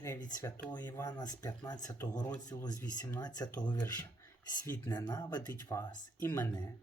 Євангелія від святого Івана з 15 розділу з 18 вірша. Світ ненавидить вас і мене.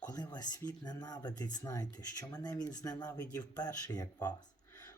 Коли вас світ ненавидить, знайте, що мене він зненавидів перше, як вас.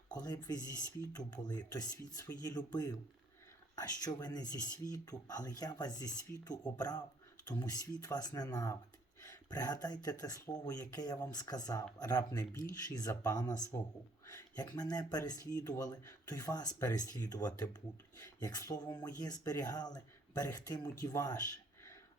Коли б ви зі світу були, то світ своє любив. А що ви не зі світу, але я вас зі світу обрав, тому світ вас ненавидить. Пригадайте те слово, яке я вам сказав, раб не більший за пана свого. Як мене переслідували, то й вас переслідувати будуть. Як слово моє зберігали, берегтимуть і ваше.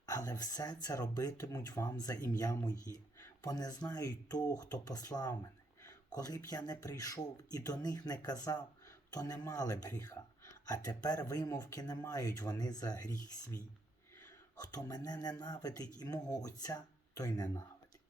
Але все це робитимуть вам за ім'я моє, бо не знають того, хто послав мене. Коли б я не прийшов і до них не казав, то не мали б гріха, а тепер вимовки не мають вони за гріх свій. Хто мене ненавидить і мого Отця, той ненавидить.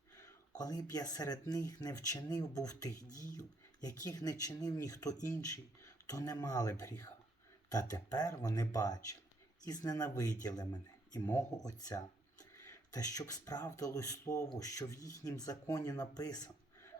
Коли б я серед них не вчинив був тих діл, яких не чинив ніхто інший, то не мали б гріха. Та тепер вони бачили і зненавиділи мене і мого Отця. Та щоб справдилось слово, що в їхнім законі написано,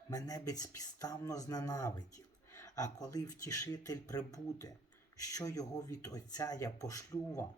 мене безпідставно зненавиділи. А коли втішитель прибуде, що його від Отця я пошлю вам,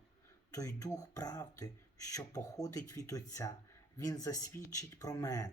той дух правди, що походить від Отця, він засвідчить про мене,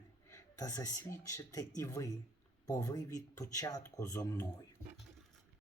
та засвідчите і ви, бо ви від початку зо мною.